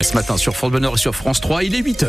Ce matin sur France Bonheur et sur France 3, il est 8 h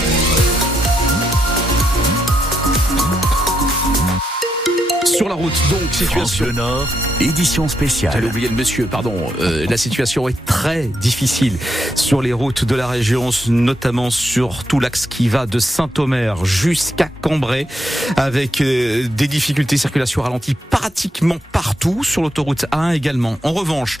Sur la route, donc, situation. France Nord, édition spéciale. J'allais oublier le monsieur, pardon. Euh, la situation est très difficile sur les routes de la région, notamment sur tout l'axe qui va de Saint-Omer jusqu'à Cambrai, avec euh, des difficultés de circulation ralentie pratiquement partout, sur l'autoroute A1 également. En revanche,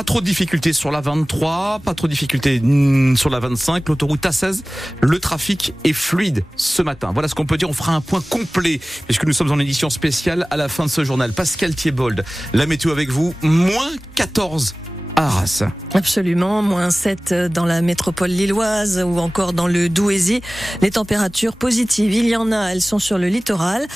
pas trop de difficultés sur la 23, pas trop de difficultés mm, sur la 25, l'autoroute A16. Le trafic est fluide ce matin. Voilà ce qu'on peut dire. On fera un point complet puisque nous sommes en édition spéciale à la fin de ce journal. Pascal Thiebold, la météo avec vous. Moins 14 à Arras. Absolument, moins 7 dans la métropole lilloise ou encore dans le Douaisis. Les températures positives, il y en a, elles sont sur le littoral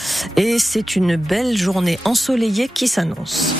et c'est une belle journée ensoleillée qui s'annonce.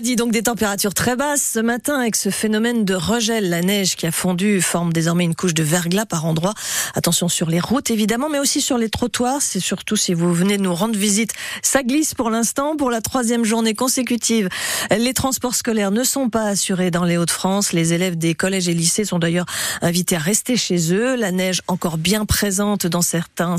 L'a dit, donc des températures très basses ce matin avec ce phénomène de regel. La neige qui a fondu forme désormais une couche de verglas par endroits. Attention sur les routes évidemment, mais aussi sur les trottoirs. C'est surtout si vous venez nous rendre visite. Ça glisse pour l'instant. Pour la troisième journée consécutive, les transports scolaires ne sont pas assurés dans les Hauts-de-France. Les élèves des collèges et lycées sont d'ailleurs invités à rester chez eux. La neige encore bien présente dans certains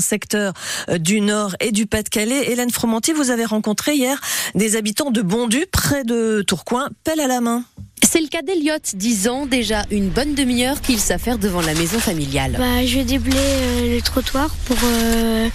secteurs euh, du Nord et du Pas-de-Calais. Hélène Fromanti, vous avez rencontré hier des habitants de Bondu, près de Tourcoing, pelle à la main. C'est le cas d'Eliott, 10 ans, déjà une bonne demi-heure qu'il s'affaire devant la maison familiale. Bah, je vais déblayer euh, le trottoir pour euh,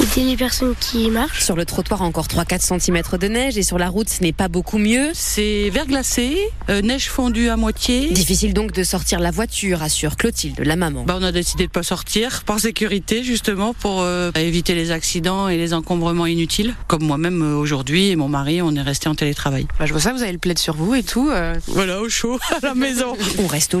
aider les personnes qui marchent. Sur le trottoir, encore 3-4 cm de neige et sur la route, ce n'est pas beaucoup mieux. C'est verglacé, euh, neige fondue à moitié. Difficile donc de sortir la voiture, assure Clotilde, la maman. Bah, on a décidé de pas sortir par sécurité justement pour éviter les accidents et les encombrements inutiles. Comme moi-même aujourd'hui et mon mari, on est resté en télétravail. Bah, je vois ça, vous avez le plaid sur vous et tout. Voilà, au chaud, à la maison. on reste au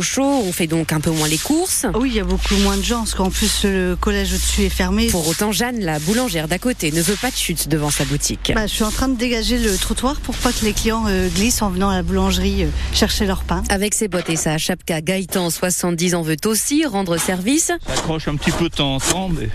chaud, on fait donc un peu moins les courses. Oui, il y a beaucoup moins de gens, parce qu'en plus, le collège au-dessus est fermé. Pour autant, Jeanne, la boulangère d'à côté, ne veut pas de chute devant sa boutique. Bah, je suis en train de dégager le trottoir pour pas que les clients euh, glissent en venant à la boulangerie euh, chercher leur pain. Avec ses bottes et sa chapka, Gaëtan, 70 ans, veut aussi rendre service. Ça accroche un petit peu de temps en temps, mais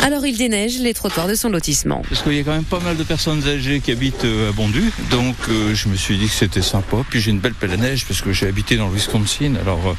alors il déneige les trottoirs de son lotissement. Parce qu'il y a quand même pas mal de personnes âgées qui habitent euh, à Bondu, donc euh, je me suis dit que c'était sympa. Puis j'ai une belle pelle à neige parce que j'ai habité dans le Wisconsin, alors euh,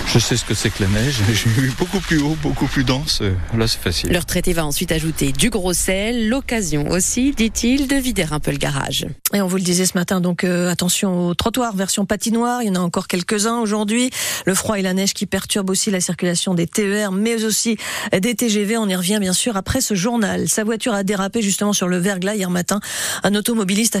je sais ce que c'est que la neige. J'ai eu beaucoup plus haut, beaucoup plus dense. Là c'est facile. Le retraité va ensuite ajouter du gros sel, l'occasion aussi, dit-il, de vider un peu le garage. Et on vous le disait ce matin, donc attention aux trottoirs version patinoire. Il y en a encore quelques-uns aujourd'hui. Le froid et la neige qui perturbent aussi la circulation des TER, mais aussi des TGV. On y revient bien sûr après ce journal. Sa voiture a dérapé justement sur le verglas hier matin. Un automobiliste a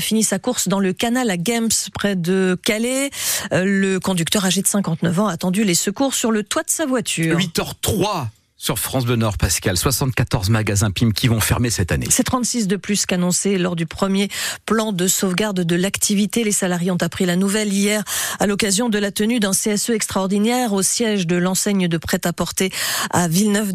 fini sa course dans le canal à Gemps près de Calais. Euh, le conducteur âgé de 59 ans a attendu les secours sur le toit de sa voiture. 8h03 sur France Bleu Nord, Pascal, 74 magasins PIM qui vont fermer cette année. C'est 36 de plus qu'annoncé lors du premier plan de sauvegarde de l'activité. Les salariés ont appris la nouvelle hier à l'occasion de la tenue d'un CSE extraordinaire au siège de l'enseigne de prêt-à-porter à Villeneuve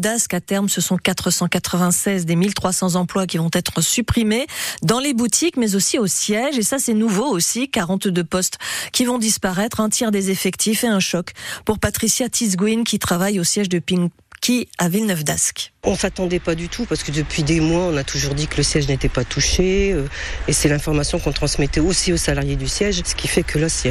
d'Ascq. À terme, ce sont 496 des 1300 emplois qui vont être supprimés dans les boutiques, mais aussi au siège. Et ça, c'est nouveau aussi. 42 postes qui vont disparaître, un tiers des effectifs et un choc pour Patricia Tisguin qui travaille au siège de Ping qui à Villeneuve d'Ascq. On s'attendait pas du tout parce que depuis des mois, on a toujours dit que le siège n'était pas touché euh, et c'est l'information qu'on transmettait aussi aux salariés du siège, ce qui fait que là c'est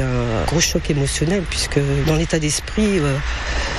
un gros choc émotionnel puisque dans l'état d'esprit, euh,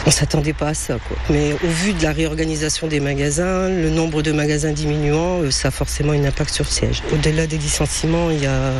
on s'attendait pas à ça. Mais au vu de la réorganisation des magasins, le nombre de magasins diminuant, euh, ça a forcément un impact sur le siège. Au-delà des licenciements, il y a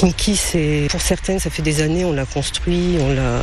Pinky, c'est pour certaines, ça fait des années, on l'a construit, on l'a,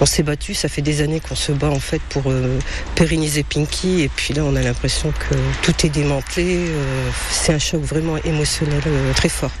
on s'est battu. Ça fait des années qu'on se bat en fait pour euh, pérenniser Pinky. Et puis là, on a l'impression que tout est démantelé. Euh, c'est un choc vraiment émotionnel euh, très fort.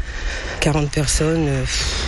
40 personnes,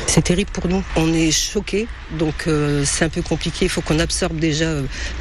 c'est terrible pour nous. On est choqués, donc c'est un peu compliqué. Il faut qu'on absorbe déjà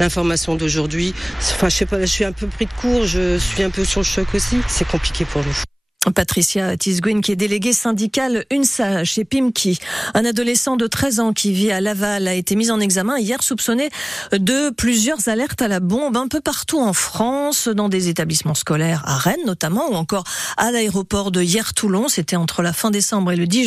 l'information d'aujourd'hui. Enfin, je sais pas, je suis un peu pris de court, je suis un peu sur le choc aussi. C'est compliqué pour nous. Patricia Tisguin, qui est déléguée syndicale UNSA chez PIMKI. Un adolescent de 13 ans qui vit à Laval a été mis en examen hier soupçonné de plusieurs alertes à la bombe un peu partout en France, dans des établissements scolaires à Rennes notamment, ou encore à l'aéroport de Hier-Toulon. C'était entre la fin décembre et le 10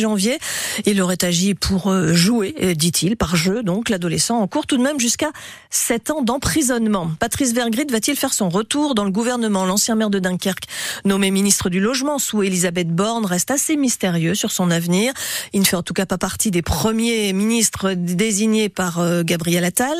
janvier. Il aurait agi pour euh, jouer, euh, dit-il, par jeu. Donc l'adolescent en cours tout de même jusqu'à 7 ans d'emprisonnement. Patrice Vergrit va-t-il faire son retour dans le gouvernement? L'ancien maire de Dunkerque, nommé ministre du Logement, sous Elisabeth Borne reste assez mystérieux sur son avenir. Il ne fait en tout cas pas partie des premiers ministres désignés par euh, Gabriel Attal.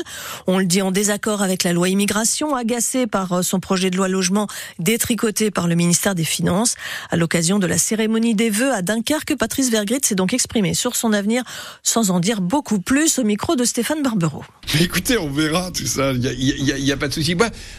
On le dit en désaccord avec la loi immigration, agacé par euh, son projet de loi logement détricoté par le ministère des Finances. À l'occasion de la cérémonie des vœux à Dunkerque, Patrice Vergrit s'est donc exprimé sur son avenir sans en dire beaucoup plus au micro de Stéphane Barbero. Mais écoutez, on verra tout ça. Il n'y a, pas de souci.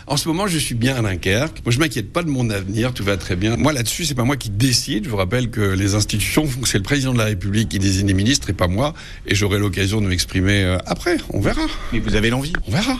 En ce moment, je suis bien à Dunkerque. Moi, je m'inquiète pas de mon avenir. Tout va très bien. Moi, là-dessus, c'est pas moi qui décide. Je vous rappelle que les institutions, c'est le président de la République qui désigne les ministres et pas moi. Et j'aurai l'occasion de m'exprimer euh, après. On verra. Mais vous avez l'envie On verra.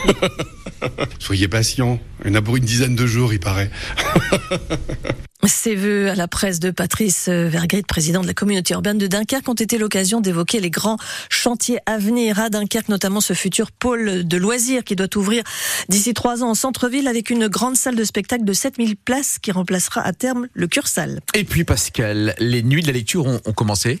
Soyez patient. Il y en a pour une dizaine de jours, il paraît. Ces vœux à la presse de Patrice Vergrit, président de la communauté urbaine de Dunkerque, ont été l'occasion d'évoquer les grands chantiers à venir à Dunkerque, notamment ce futur pôle de loisirs qui doit ouvrir d'ici trois ans en centre-ville avec une grande salle de spectacle de 7000 places qui remplacera à terme le Cursal. Et puis Pascal, les nuits de la lecture ont, ont commencé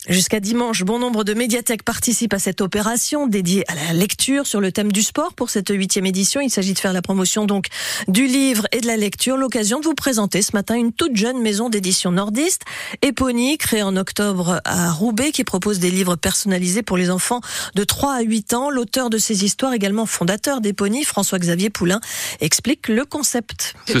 Jusqu'à dimanche, bon nombre de médiathèques participent à cette opération dédiée à la lecture sur le thème du sport pour cette huitième édition. Il s'agit de faire la promotion donc du livre et de la lecture. L'occasion de vous présenter ce matin une toute jeune maison d'édition nordiste, Epony, créée en octobre à Roubaix, qui propose des livres personnalisés pour les enfants de 3 à 8 ans. L'auteur de ces histoires, également fondateur d'Epony, François-Xavier Poulain, explique le concept. Ce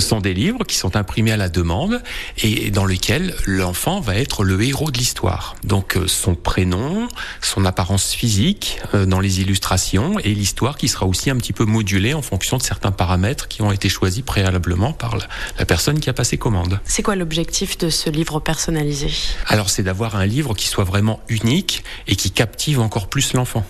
sont des livres qui sont imprimés à la demande et dans lesquels l'enfant va être le héros de l'histoire. Donc euh, son prénom, son apparence physique euh, dans les illustrations et l'histoire qui sera aussi un petit peu modulée en fonction de certains paramètres qui ont été choisis préalablement par la personne qui a passé commande. C'est quoi l'objectif de ce livre personnalisé? Alors c'est d'avoir un livre qui soit vraiment unique et qui captive encore plus l'enfant.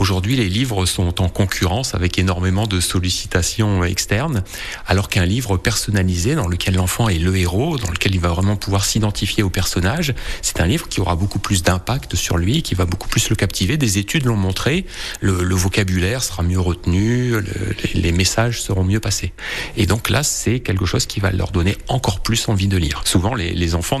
Aujourd'hui, les livres sont en concurrence avec énormément de sollicitations externes, alors qu'un livre personnalisé dans lequel l'enfant est le héros, dans lequel il va vraiment pouvoir s'identifier au personnage, c'est un livre qui aura beaucoup plus d'impact sur lui, qui va beaucoup plus le captiver. Des études l'ont montré, le, vocabulaire sera mieux retenu, le, les messages seront mieux passés. Et donc là, c'est quelque chose qui va leur donner encore plus envie de lire. Souvent, les, les enfants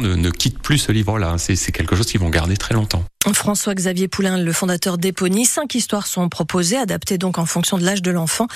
ne, ne, quittent plus ce livre-là. C'est quelque chose qu'ils vont garder très longtemps. François-Xavier Poulain, le fondateur d'Epony, cinq histoires sont proposées, adaptées donc en fonction de l'âge de l'enfant.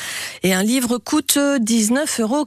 Et un livre coûte 19,90 euros.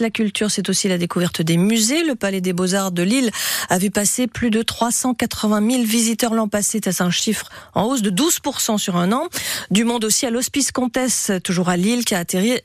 La culture, c'est aussi la découverte des musées. Le Palais des Beaux-Arts de Lille a vu passer plus de 380 000 visiteurs l'an passé. C'est un chiffre en hausse de 12% sur un an. Du monde aussi à l'Hospice Comtesse, toujours à Lille, qui a atterri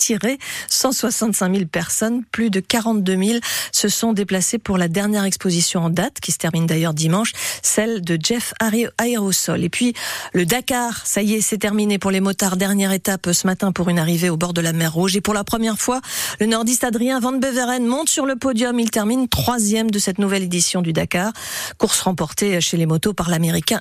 à tiré 165 000 personnes, plus de 42 000 se sont déplacés pour la dernière exposition en date, qui se termine d'ailleurs dimanche, celle de Jeff Aerosol. Et puis le Dakar, ça y est, c'est terminé pour les motards. Dernière étape ce matin pour une arrivée au bord de la mer Rouge. Et pour la première fois, le nordiste Adrien Van Beveren monte sur le podium. Il termine troisième de cette nouvelle édition du Dakar. Course remportée chez les motos par l'américain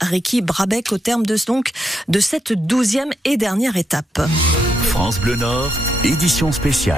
Ricky Brabeck au terme de, donc, de cette douzième et dernière étape. France Bleu Nord, édition spéciale.